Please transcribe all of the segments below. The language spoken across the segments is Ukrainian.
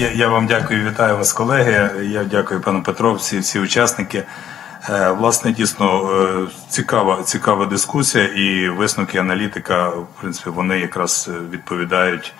Я, я вам дякую, вітаю вас, колеги. Я дякую пану Петро, всі, учасники. Е, Власне, дійсно е, цікава, цікава дискусія, і висновки аналітика, в принципі, вони якраз е, відповідають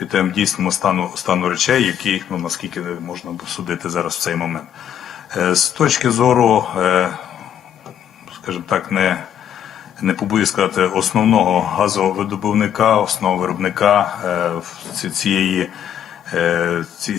від тем дійсному стану стану речей, які ну наскільки можна судити зараз в цей момент. З точки зору, скажімо так, не не побоюсь сказати, основного газовидобувника, основного виробника цієї, ці-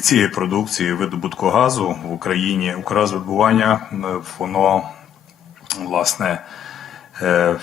цієї продукції видобутку газу в Україні. Укргазвидобування, е, воно власне е,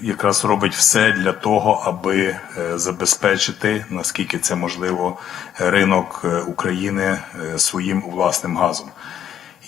якраз робить все для того, аби е, забезпечити, наскільки це можливо, ринок е, України е, своїм власним газом.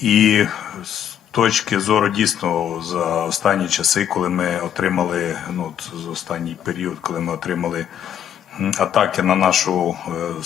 І з точки зору дійсно за останні часи, коли ми отримали, ну за останній період, коли ми отримали атаки на нашу, е,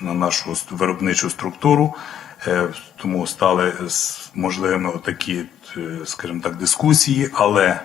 на нашу виробничу структуру, е, тому стали можливими такі, скажімо так, дискусії, але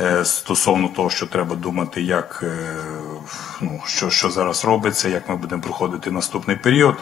е, стосовно того, що треба думати, як е, ну, що, що зараз робиться, як ми будемо проходити наступний період.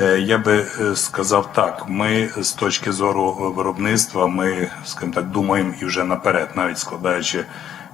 Е, Я би е, сказав так: ми з точки зору виробництва, ми, скажімо так, думаємо і вже наперед, навіть складаючи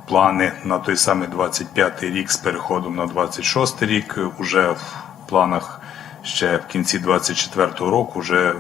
плани на той самий 25-й рік з переходом на 26-й рік, е, уже в планах ще в кінці 24-го року вже е,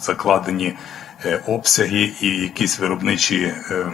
закладені е, обсяги і якісь виробничі. е,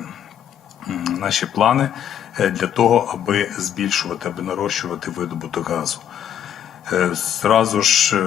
наші плани для того, аби збільшувати, аби нарощувати видобуток газу. Зразу ж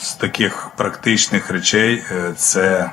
з таких практичних речей це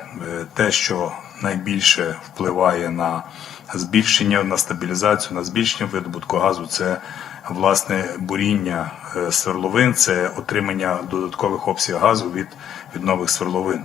те, що найбільше впливає на збільшення, на стабілізацію, на збільшення видобутку газу. Це власне буріння е, свердловин, це отримання додаткових обсягів газу від, від нових свердловин.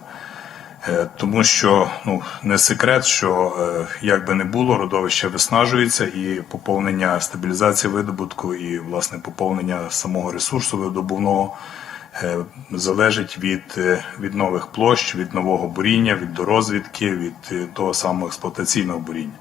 Е, Тому що ну не секрет, що е, як би не було, родовище виснажується, і поповнення стабілізації видобутку, і власне поповнення самого ресурсу видобувного залежить від, від нових площ, від нового буріння, від дорозвідки, від того самого експлуатаційного буріння.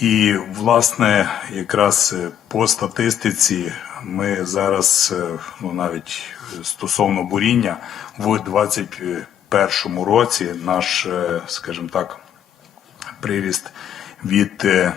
І власне, якраз е, по статистиці ми зараз, е, ну навіть стосовно буріння, в 2021 році наш, е, скажімо так, приріст від, е,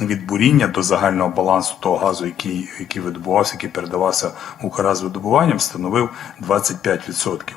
від буріння до загального балансу того газу, який, який видобувався, який передавався Укргазвидобуванням, становив 25%.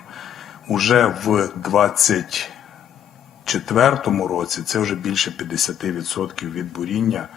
Уже в 20 2024 році це вже більше 50% від буріння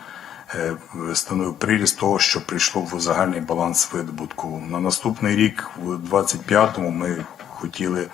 е, становив приріст того, що прийшло в загальний баланс видобутку. На наступний рік, в 25-му, ми хотіли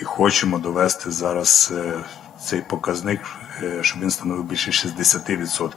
і хочемо довести зараз е, цей показник, е, щоб він становив більше 60%.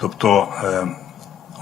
Тобто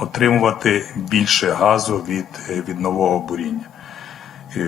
отримувати більше газу від, від нового буріння. І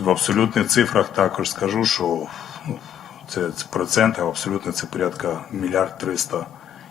в абсолютних цифрах також скажу, що ну, це, це процент, а абсолютно це порядка мільярд триста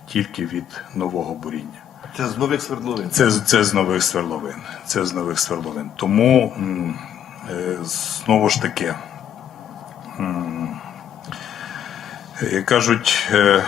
тільки від нового буріння. Це з нових свердловин. Це, це з нових свердловин. Це з нових свердловин. Тому е, знову ж таки, як кажуть, е,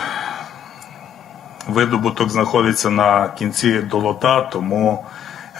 видобуток знаходиться на кінці долота, тому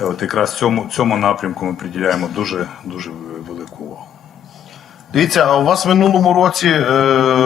е, от якраз цьому, цьому напрямку ми приділяємо дуже, дуже велику увагу. Дивіться, а у вас в минулому році е,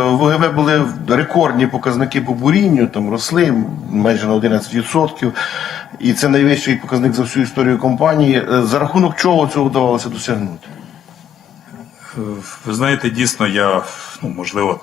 в були рекордні показники по бурінню, там росли майже на 11%. І це найвищий показник за всю історію компанії. Е, За рахунок чого цього вдавалося досягнути? Ви знаєте, дійсно, я ну можливо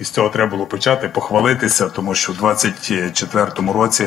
із цього треба було почати похвалитися, тому що в 24-му році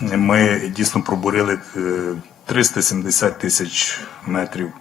ми дійсно пробурили е, 370 тисяч метрів.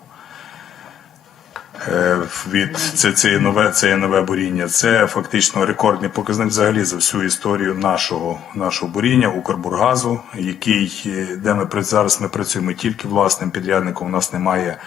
Е, Від це, це нове, це нове буріння. Це фактично рекордний показник взагалі за всю історію нашого нашого буріння Укрбургазу, який е, де ми зараз ми працюємо тільки власним підрядником. У нас немає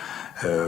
е,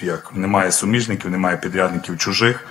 як немає суміжників, немає підрядників чужих.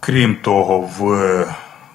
Крім того, в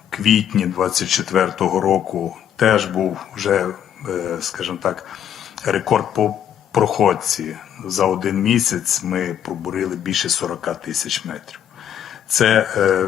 квітні 24-го року теж був вже, скажімо так, рекорд по проходці. За один місяць ми пробурили більше 40 тисяч метрів. Це е,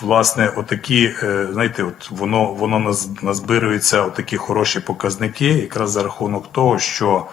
власне отакі, е, знаєте, от воно воно наз- назбирується отакі хороші показники, якраз за рахунок того, що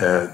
е,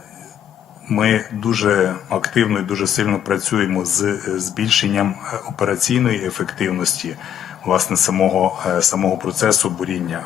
Ми дуже активно і дуже сильно працюємо з збільшенням операційної ефективності власне самого, самого процесу буріння,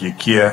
яке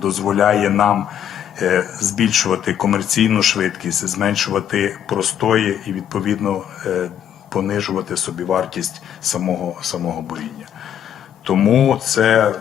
дозволяє нам збільшувати комерційну швидкість, зменшувати простої і відповідно е, понижувати собівартість самого, самого буріння. Тому це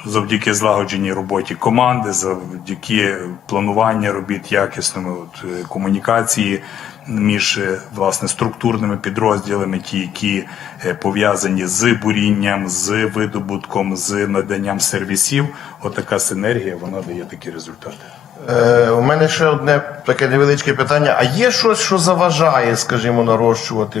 завдяки злагодженій роботі команди, завдяки плануванню робіт якісними от, е, комунікації між е, власне структурними підрозділами, ті, які е, пов'язані з бурінням, з видобутком, з наданням сервісів. Отака синергія вона дає такі результати. Е, у мене ще одне таке невеличке питання. А є щось, що заважає, скажімо, нарощувати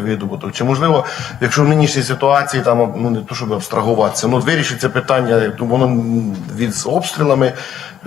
видобуток? Чи можливо, якщо в нинішній ситуації там ну не то, щоб абстрагуватися, ну от вирішиться питання, воно від з обстрілами,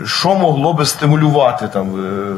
що могло би стимулювати там е,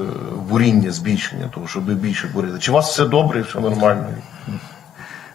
буріння, збільшення того, щоб більше бурили? Чи у вас все добре, все нормально?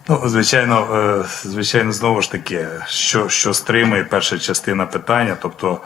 Ну, звичайно, е, звичайно, знову ж таки, що, що стримує перша частина питання, тобто.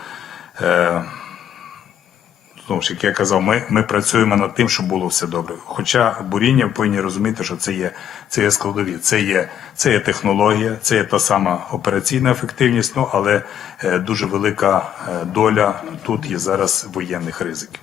Знову ж як я казав, ми, ми працюємо над тим, щоб було все добре. Хоча буріння повинні розуміти, що це є, це є складові, це є, це є технологія, це є та сама операційна ефективність, ну але е, дуже велика е, доля тут є зараз воєнних ризиків.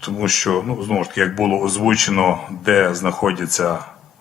Тому що, ну, знову ж таки, як було озвучено, де знаходяться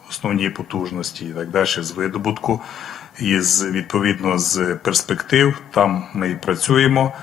основні потужності і так далі з видобутку, і з, відповідно з перспектив, там ми і працюємо,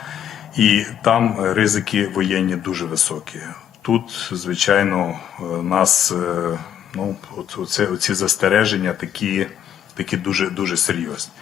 і там ризики воєнні дуже високі. Тут, звичайно, е, нас е, ну, от, оце, оці застереження такі, такі дуже, дуже серйозні.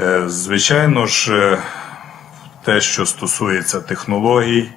Е, Звичайно ж, те, що стосується технологій,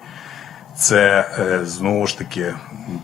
це е, знову ж таки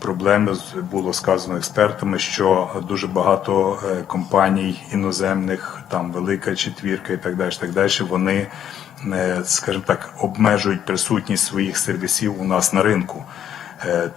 проблеми було сказано експертами, що дуже багато е, компаній іноземних, там велика четвірка і так далі, так далі, вони, е, скажімо так, обмежують присутність своїх сервісів у нас на ринку.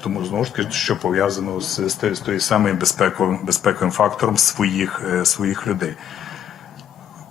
Тому знову ж таки, що пов'язано з, з, тою- самим безпековим, безпековим фактором своїх, своїх людей.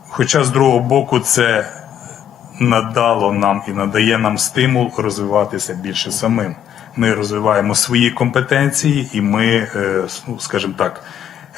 Хоча з другого боку, це надало нам і надає нам стимул розвиватися більше самим. Ми розвиваємо свої компетенції, і ми, е, ну скажімо так,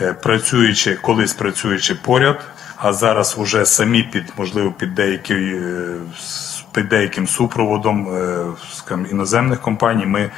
е, працюючи колись працюючи поряд, а зараз уже самі під можливо під деякий, е, під деяким супроводом скажімо, іноземних компаній, ми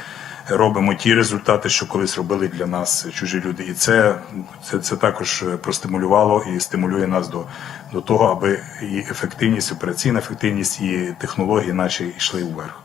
робимо ті результати, що колись робили для нас чужі люди. І це, це, це також е, простимулювало і стимулює нас до, до того, аби і ефективність, операційна ефективність і технології наші йшли вверх.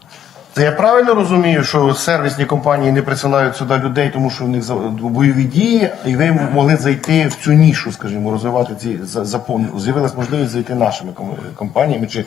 Це я правильно розумію, що сервісні компанії не присилають сюди людей, тому що в них бойові дії, і ви могли зайти в цю нішу, скажімо, розвивати ці за- запон- З'явилась можливість зайти нашими компаніями чи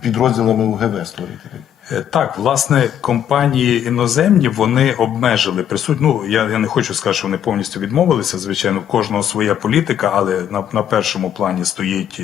підрозділами УГВ створити. Е, Так, власне, компанії іноземні вони обмежили присутність. Ну я, я не хочу сказати, що вони повністю відмовилися. Звичайно, кожного своя політика, але на, на першому плані стоїть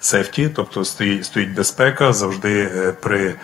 safety, тобто стоїть, стоїть безпека завжди е, при,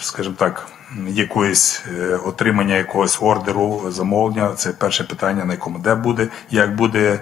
скажімо так, якоїсь е, отримання якогось ордеру, замовлення. Це перше питання, на якому де буде, як буде е,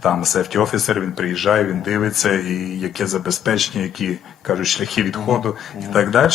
там safety officer, він приїжджає, він дивиться, і яке забезпечення, які кажуть шляхи відходу і так далі.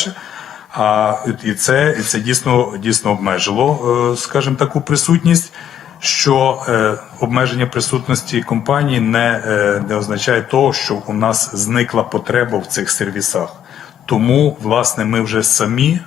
А і це, і це дійсно дійсно обмежило, е, скажімо, таку присутність. Що е, обмеження присутності компанії не, е, не означає того, що у нас зникла потреба в цих сервісах. Тому, власне, ми вже самі,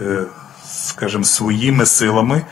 е, скажімо, своїми силами,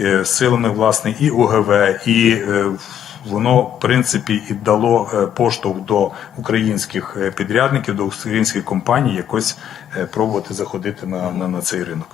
е, силами власне і УГВ, і е, воно в принципі і дало поштовх до українських підрядників, до українських компаній якось пробувати заходити на, на, на цей ринок.